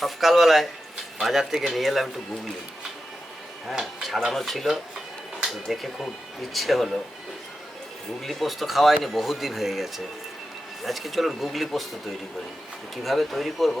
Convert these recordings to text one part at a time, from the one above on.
সকালবেলায় বাজার থেকে নিয়ে এলাম একটু গুগলি হ্যাঁ ছাড়ানো ছিল, তো দেখে খুব ইচ্ছে হলো। গুগলি পোস্ত খাওয়াইনি, বহুদিন হয়ে গেছে। আজকে চলুন গুগলি পোস্ত তৈরি করি। কীভাবে তৈরি করব,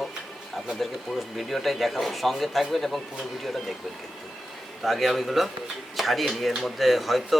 আপনাদেরকে পুরো ভিডিওটাই দেখাবো। সঙ্গে থাকবেন এবং পুরো ভিডিওটা দেখবেন কিন্তু। তো আগে আমি এগুলো ছাড়িয়ে নিই। এর মধ্যে হয়তো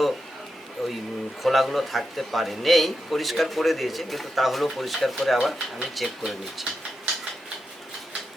ওই খোলাগুলো থাকতে পারে। নেই, পরিষ্কার করে দিয়েছে, কিন্তু তাহলেও পরিষ্কার করে আবার আমি চেক করে নিচ্ছি।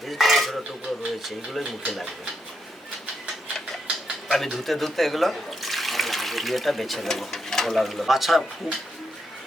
যে ছোটো টুকরো রয়েছে, এগুলোই মুখে লাগবে। আমি ধুতে ধুতে এগুলো ইয়েটা বেছে নেব কলাগুলো বাছা খুব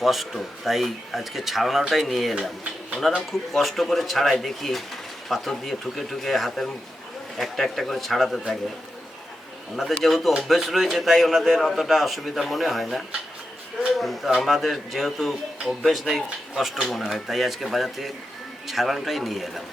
কষ্ট, তাই আজকে ছাড়ানোটাই নিয়ে এলাম। ওনারা খুব কষ্ট করে ছাড়ায়, দেখি পাথর দিয়ে ঠুকে ঠুকে হাতের একটা একটা করে ছাড়াতে থাকে। ওনাদের যেহেতু অভ্যেস রয়েছে, তাই ওনাদের অতটা অসুবিধা মনে হয় না। কিন্তু আমাদের যেহেতু অভ্যেস নেই, কষ্ট মনে হয়, তাই আজকে বাজার থেকে ছাড়ানোটাই নিয়ে এলাম।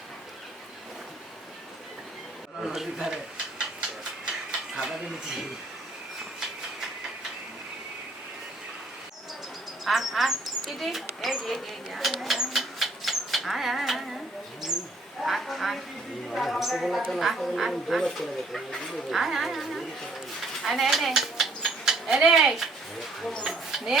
নে।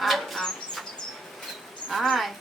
আয় আয়। আয়।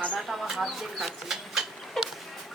সাদাটা আমার হাত দিয়ে খাচ্ছে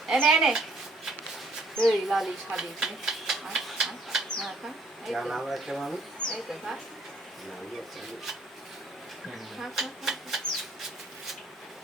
এনে এনে এই লালি সাদে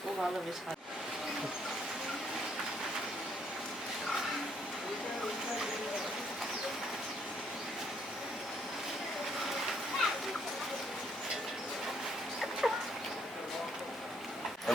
ও ভালো বেশ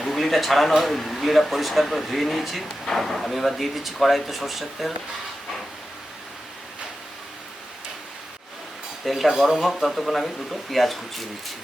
গুগলিটা ছাড়ানো, গুগলিটা পরিষ্কার করে ধুয়ে নিয়েছি। আমি এবার দিয়ে দিচ্ছি কড়াইতে সর্ষের তেল। তেলটা গরম হোক, ততক্ষণ আমি দুটো পেঁয়াজ কুচিয়ে নিচ্ছি।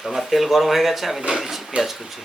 তো আমার তেল গরম হয়ে গেছে, আমি দিয়ে দিচ্ছি পেঁয়াজ কুচি।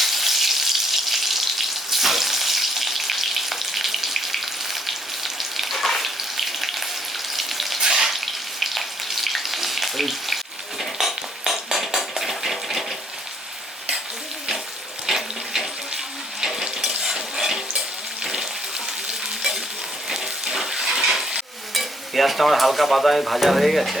পেঁয়াজটা আমার হালকা বাদামি ভাজা হয়ে গেছে।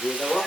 দিয়ে দেবো।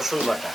রসুন বাটা।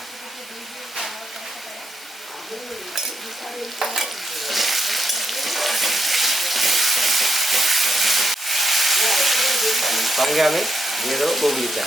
সঙ্গে আমি দিয়ে দেবো বগলিটা।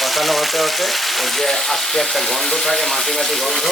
কষানো হতে হতে ওই যে আজকে একটা গন্ধ থাকে, মাটি মাটি গন্ধ,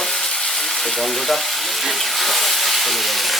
সেই গন্ধটা চলে যাবে।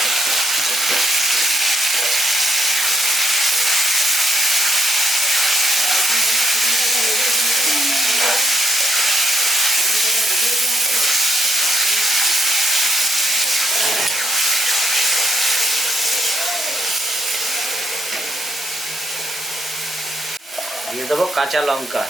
দিয়ে দেবো কাঁচা লঙ্কা।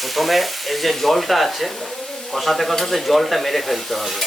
প্রথমে এই যে জলটা আছে, কষাতে কষাতে জলটা মেরে ফেলতে হবে।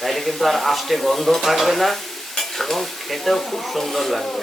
তাইলে কিন্তু আর আষ্টে গন্ধ থাকবে না এবং খেতেও খুব সুন্দর লাগবে।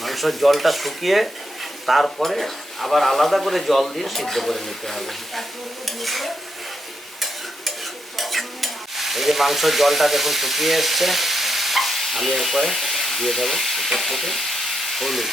মাংসের জলটা শুকিয়ে তারপরে আবার আলাদা করে জল দিয়ে সিদ্ধ করে নিতে হবে। এই যে মাংসের জলটা দেখুন শুকিয়ে এসছে, আমি এরপরে দিয়ে দেবো উপর থেকে হলুদ।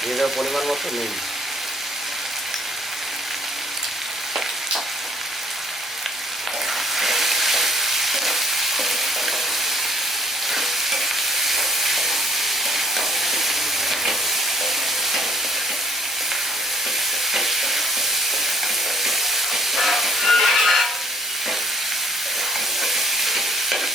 দিয়ে দেবো পরিমাণ মতো নুন।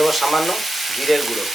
দেবো সামান্য জিরের গুঁড়ো।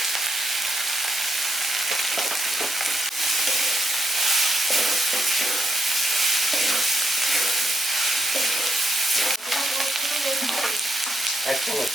এক চামচ।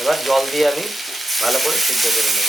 এবার জল দিয়ে আমি ভালো করে সিদ্ধ করে নেব।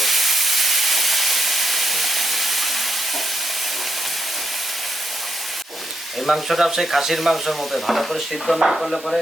এই মাংসটা সেই খাসির মাংসের মতো ভালো করে সিদ্ধ না করলে পরে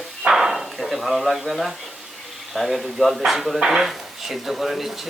খেতে ভালো লাগবে না। আমি একটু জল বেশি করে দিয়ে সিদ্ধ করে নিচ্ছি।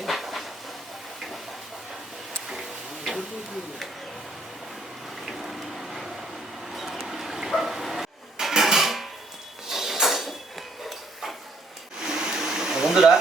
বন্ধুরা,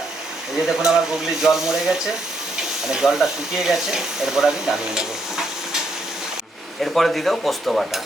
এই যে দেখুন আমার গুগলির জল মরে গেছে মানে জলটা শুকিয়ে গেছে, এরপর আমি নামিয়ে নেব। এরপরে দিয়ে দেবো পোস্ত বাটা।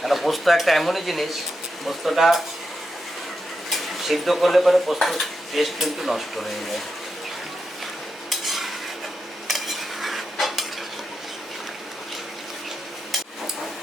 কেন পোস্ত একটা এমনই জিনিস, পোস্তটা সিদ্ধ করলে পরে পোস্ত টেস্ট কিন্তু নষ্ট হয়ে যায়।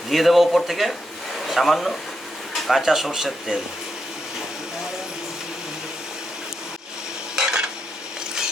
দিয়ে দেবো উপর থেকে সামান্য কাঁচা সর্ষের তেল।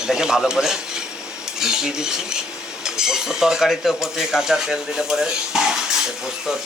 এটাকে ভালো করে মিশিয়ে দিচ্ছি। পোস্ত তরকারিতে উপর থেকে কাঁচা তেল দিলে পরে সে পোস্তর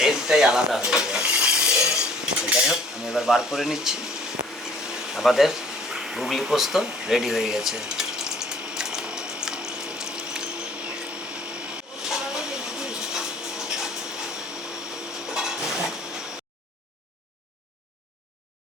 সেন্টটাই আলাদা হয়ে যায় যাই হোক, আমি এবার বার করে নিচ্ছি। আমাদের গুগলি পোস্ত রেডি হয়ে গেছে।